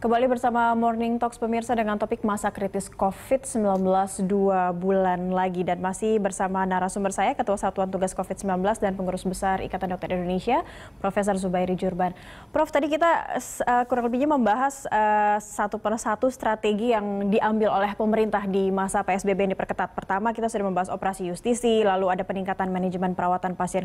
Kembali bersama Morning Talks pemirsa dengan topik masa kritis COVID-19 dua bulan lagi dan masih bersama narasumber saya Ketua Satuan Tugas COVID-19 dan Pengurus Besar Ikatan Dokter Indonesia Profesor Zubairi Jurban. Prof tadi kita uh, kurang lebihnya membahas uh, satu persatu strategi yang diambil oleh pemerintah di masa PSBB yang diperketat. Pertama kita sudah membahas operasi justisi, lalu ada peningkatan manajemen perawatan pasien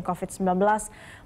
COVID-19,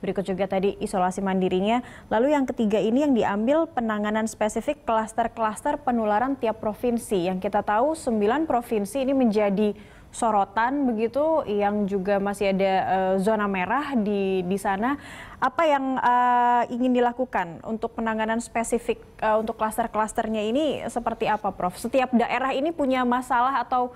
berikut juga tadi isolasi mandirinya. Lalu yang ketiga ini yang diambil penanganan spesifik klaster-klaster penularan tiap provinsi. Yang kita tahu sembilan provinsi ini menjadi sorotan begitu yang juga masih ada uh, zona merah di di sana. Apa yang uh, ingin dilakukan untuk penanganan spesifik uh, untuk klaster-klasternya ini seperti apa, Prof? Setiap daerah ini punya masalah atau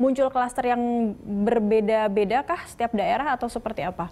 muncul klaster yang berbeda-beda kah setiap daerah atau seperti apa?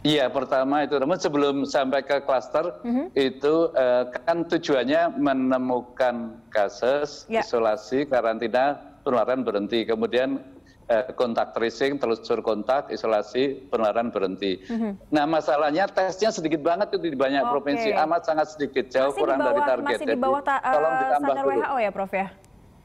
Iya, pertama itu, namun sebelum sampai ke klaster, mm-hmm. itu uh, kan tujuannya menemukan kasus, yeah. isolasi, karantina, penularan berhenti. Kemudian uh, kontak tracing, telusur kontak, isolasi, penularan berhenti. Mm-hmm. Nah, masalahnya tesnya sedikit banget itu di banyak okay. provinsi, amat sangat sedikit, jauh masih kurang bawah, dari target. Masih di bawah ta- uh, standar dulu. WHO ya, Prof ya?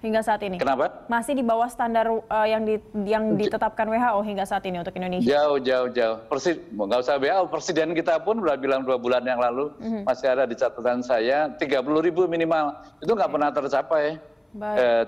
Hingga saat ini? Kenapa? Masih di bawah standar uh, yang di, yang ditetapkan WHO hingga saat ini untuk Indonesia. Jauh, jauh, jauh. Persis, nggak usah WHO. Presiden kita pun sudah bilang dua bulan yang lalu mm -hmm. masih ada di catatan saya 30 ribu minimal. Itu nggak okay. pernah tercapai.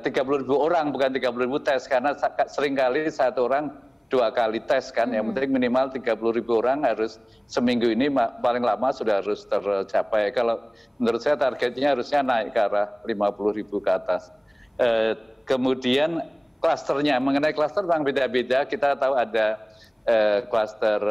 Tiga puluh ribu orang bukan 30 ribu tes karena sering kali satu orang dua kali tes kan. Hmm. Yang penting minimal 30 ribu orang harus seminggu ini paling lama sudah harus tercapai. Kalau menurut saya targetnya harusnya naik ke arah 50 ribu ke atas. Eh, kemudian klasternya mengenai klaster memang beda beda kita tahu ada eh, klaster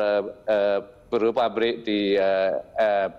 eh, buruh pabrik di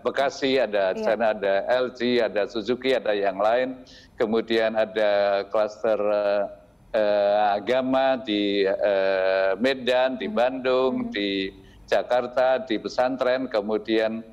Bekasi ada di iya. sana ada LG ada Suzuki ada yang lain kemudian ada klaster agama di Medan di mm-hmm. Bandung mm-hmm. di Jakarta di pesantren kemudian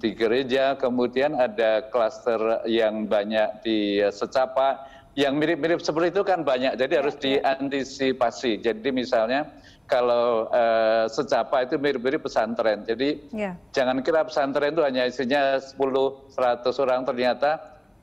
di gereja kemudian ada klaster yang banyak di secapa yang mirip mirip seperti itu kan banyak jadi harus ya, ya. diantisipasi jadi misalnya kalau uh, secapa itu mirip-mirip pesantren jadi ya. jangan kira pesantren itu hanya isinya 10 100 orang ternyata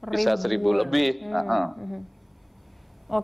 bisa seribu lebih hmm. uh -huh. hmm. oke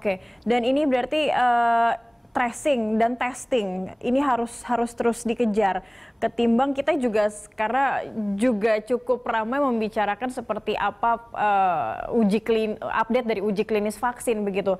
okay. dan ini berarti uh, tracing dan testing. Ini harus harus terus dikejar. Ketimbang kita juga karena juga cukup ramai membicarakan seperti apa uh, uji klin update dari uji klinis vaksin begitu.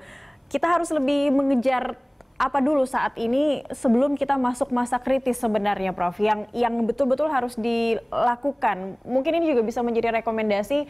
Kita harus lebih mengejar apa dulu saat ini sebelum kita masuk masa kritis sebenarnya Prof. Yang yang betul-betul harus dilakukan. Mungkin ini juga bisa menjadi rekomendasi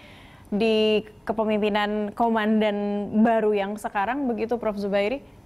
di kepemimpinan komandan baru yang sekarang begitu Prof. Zubairi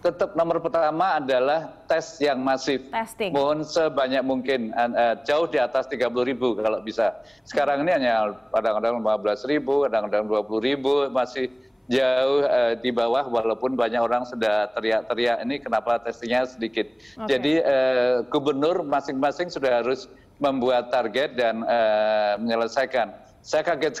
tetap nomor pertama adalah tes yang masif. Testing. Mohon sebanyak mungkin, uh, jauh di atas 30 ribu kalau bisa. Sekarang ini hanya kadang-kadang 15 ribu, kadang-kadang 20 ribu, masih jauh uh, di bawah walaupun banyak orang sudah teriak-teriak ini kenapa testingnya sedikit. Okay. Jadi uh, gubernur masing-masing sudah harus membuat target dan uh, menyelesaikan. Saya kaget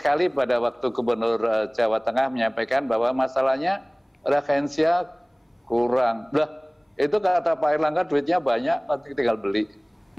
sekali pada waktu gubernur uh, Jawa Tengah menyampaikan bahwa masalahnya rakensia kurang lah itu kata Pak Erlangga duitnya banyak nanti tinggal beli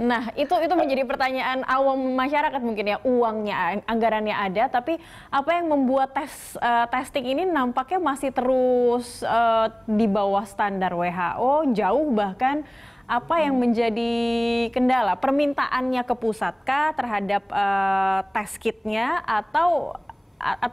Nah, itu itu menjadi pertanyaan awam masyarakat mungkin ya, uangnya, anggarannya ada, tapi apa yang membuat tes uh, testing ini nampaknya masih terus uh, di bawah standar WHO, jauh bahkan apa yang menjadi kendala? Permintaannya ke pusat kah terhadap uh, tes kitnya atau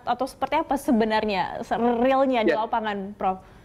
atau seperti apa sebenarnya realnya di ya. lapangan, Prof?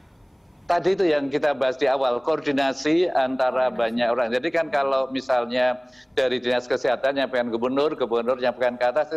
Tadi itu yang kita bahas di awal koordinasi antara banyak orang. Jadi kan kalau misalnya dari dinas kesehatan nyampaikan gubernur gubernur nyampaikan ke atas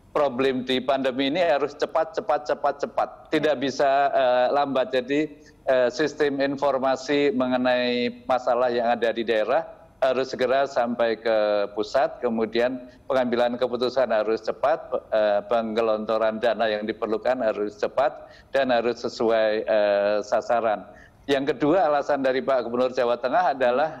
problem di pandemi ini harus cepat cepat cepat cepat. Tidak bisa uh, lambat. Jadi uh, sistem informasi mengenai masalah yang ada di daerah harus segera sampai ke pusat kemudian pengambilan keputusan harus cepat eh, penggelontoran dana yang diperlukan harus cepat dan harus sesuai eh, sasaran yang kedua alasan dari Pak Gubernur Jawa Tengah adalah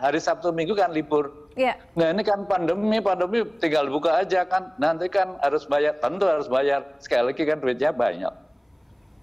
hari Sabtu Minggu kan libur. Ya. Nah ini kan pandemi, pandemi tinggal buka aja kan. Nanti kan harus bayar, tentu harus bayar. Sekali lagi kan duitnya banyak.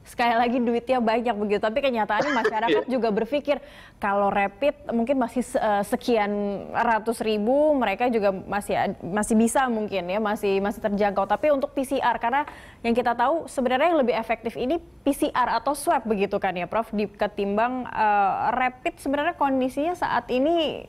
Sekali lagi duitnya banyak begitu tapi kenyataannya masyarakat iya. juga berpikir kalau rapid mungkin masih uh, sekian ratus ribu mereka juga masih masih bisa mungkin ya masih masih terjangkau tapi untuk PCR karena yang kita tahu sebenarnya yang lebih efektif ini PCR atau swab begitu kan ya Prof di ketimbang uh, rapid sebenarnya kondisinya saat ini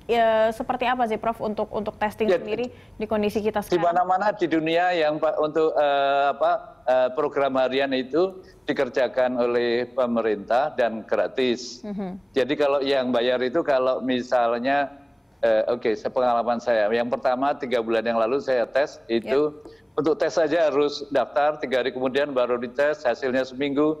ya, seperti apa sih Prof untuk untuk testing ya, sendiri di kondisi kita sekarang? Di mana-mana di dunia yang untuk uh, apa program harian itu dikerjakan oleh pemerintah dan gratis. Mm -hmm. Jadi kalau yang bayar itu kalau misalnya uh, oke, okay, pengalaman saya yang pertama tiga bulan yang lalu saya tes itu yep. untuk tes saja harus daftar tiga hari kemudian baru dites hasilnya seminggu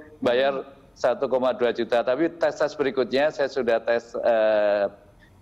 bayar mm -hmm. 1,2 juta. Tapi tes tes berikutnya saya sudah tes uh,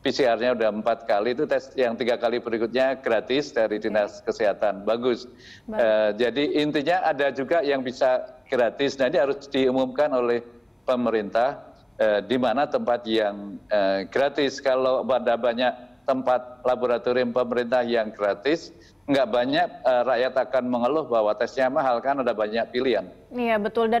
PCR-nya udah empat kali itu tes yang tiga kali berikutnya gratis dari dinas kesehatan bagus. Uh, jadi intinya ada juga yang bisa gratis. Nah ini harus diumumkan oleh pemerintah uh, di mana tempat yang uh, gratis. Kalau pada banyak tempat laboratorium pemerintah yang gratis, nggak banyak uh, rakyat akan mengeluh bahwa tesnya mahal kan ada banyak pilihan. Iya betul dan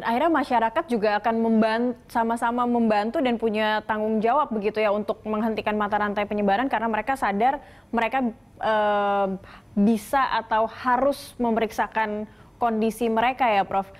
akhirnya masyarakat juga akan membantu sama-sama membantu dan punya tanggung jawab begitu ya untuk menghentikan mata rantai penyebaran karena mereka sadar mereka uh, bisa atau harus memeriksakan kondisi mereka ya Prof.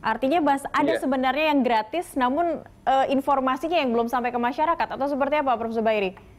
Artinya bahas ada yeah. sebenarnya yang gratis namun uh, informasinya yang belum sampai ke masyarakat atau seperti apa Prof Zubairi?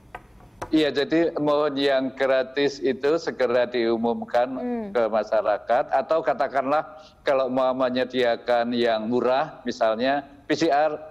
Iya jadi mohon yang gratis itu segera diumumkan hmm. ke masyarakat atau katakanlah kalau mau menyediakan yang murah misalnya pcr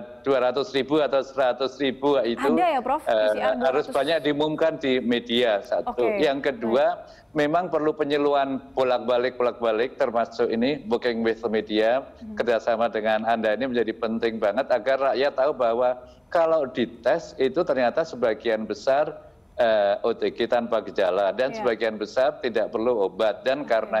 dua ratus ribu atau seratus ribu itu Ada ya, Prof? Eh, harus banyak diumumkan di media satu. Okay. Yang kedua, Baik. memang perlu penyeluan bolak-balik bolak-balik termasuk ini booking with media hmm. kerjasama dengan anda ini menjadi penting banget agar rakyat tahu bahwa kalau dites itu ternyata sebagian besar uh, eh, OTG tanpa gejala dan yeah. sebagian besar tidak perlu obat dan okay. karena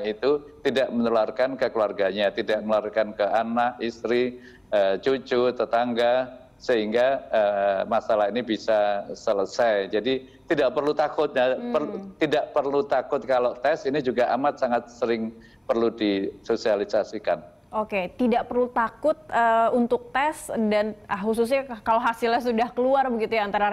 itu tidak menularkan ke keluarganya, tidak menularkan ke anak, istri, uh, cucu, tetangga sehingga uh, masalah ini bisa selesai. Jadi tidak perlu takut, hmm. per, tidak perlu takut kalau tes ini juga amat sangat sering perlu disosialisasikan. Oke, tidak perlu takut uh, untuk tes dan uh, khususnya kalau hasilnya sudah keluar begitu ya antara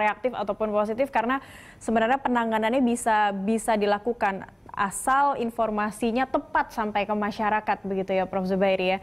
reaktif ataupun positif karena sebenarnya penanganannya bisa bisa dilakukan asal informasinya tepat sampai ke masyarakat begitu ya Prof Zubairi ya.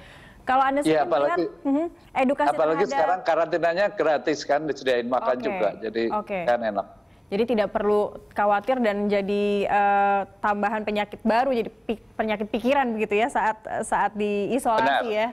Kalau Anda ya, apalagi, melihat, mhm, edukasi apalagi terhadap... sekarang karantinanya gratis kan disediain makan okay. juga, jadi okay. kan enak. Jadi tidak perlu khawatir dan jadi uh, tambahan penyakit baru, jadi pi penyakit pikiran begitu ya saat saat diisolasi Benar. ya.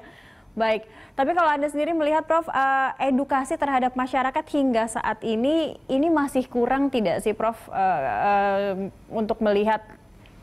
Baik, tapi kalau anda sendiri melihat, Prof, uh, edukasi terhadap masyarakat hingga saat ini ini masih kurang tidak sih, Prof, uh, uh, untuk melihat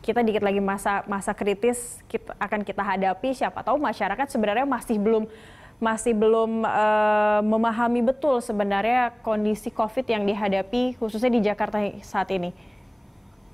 kita dikit lagi masa masa kritis kita, akan kita hadapi. Siapa tahu masyarakat sebenarnya masih belum masih belum uh, memahami betul sebenarnya kondisi COVID yang dihadapi khususnya di Jakarta saat ini?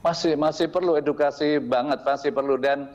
Masih masih perlu edukasi banget, masih perlu dan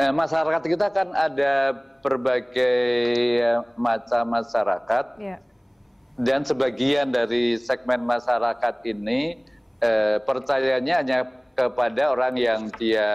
eh, masyarakat kita kan ada berbagai eh, macam masyarakat ya. dan sebagian dari segmen masyarakat ini eh, percayanya hanya kepada orang yang dia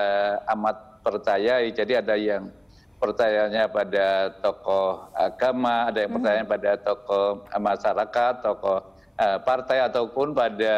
amat percayai. Jadi ada yang percayanya pada tokoh agama, ada yang hmm. pada tokoh masyarakat, tokoh uh, partai ataupun pada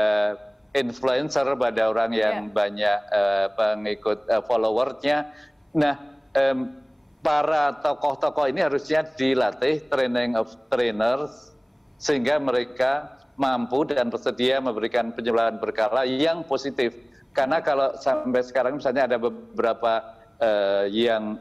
influencer, pada orang yang yeah. banyak uh, pengikut uh, followersnya. Nah, um, para tokoh-tokoh ini harusnya dilatih training of trainers sehingga mereka mampu dan bersedia memberikan penjelasan berkala yang positif. Karena kalau sampai sekarang misalnya ada beberapa uh, yang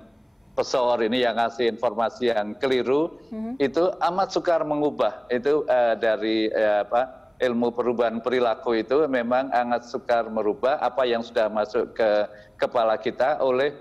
pesohor ini yang ngasih informasi yang keliru mm-hmm. itu amat sukar mengubah. Itu uh, dari uh, apa ilmu perubahan perilaku itu memang sangat sukar merubah apa yang sudah masuk ke kepala kita oleh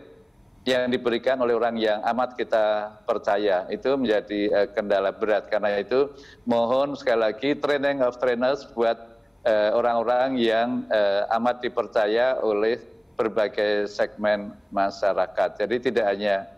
yang diberikan oleh orang yang amat kita percaya. Itu menjadi uh, kendala berat. Karena itu mohon sekali lagi training of trainers buat orang-orang uh, yang uh, amat dipercaya oleh berbagai segmen masyarakat. Jadi tidak hanya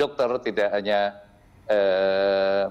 dokter tidak hanya eh,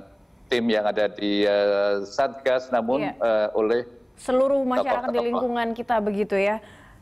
tim yang ada di eh, satgas namun iya. eh, oleh seluruh masyarakat di lingkungan kita begitu ya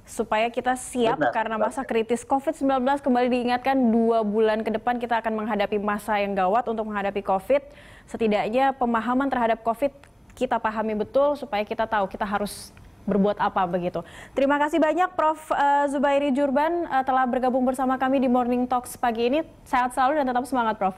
supaya kita siap Benar. karena masa kritis COVID-19 kembali diingatkan dua bulan ke depan kita akan menghadapi masa yang gawat untuk menghadapi COVID. Setidaknya pemahaman terhadap COVID kita pahami betul supaya kita tahu kita harus berbuat apa begitu. Terima kasih banyak Prof. Uh, Zubairi Jurban uh, telah bergabung bersama kami di Morning Talks pagi ini. Sehat selalu dan tetap semangat Prof.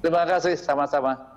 Terima kasih, sama-sama.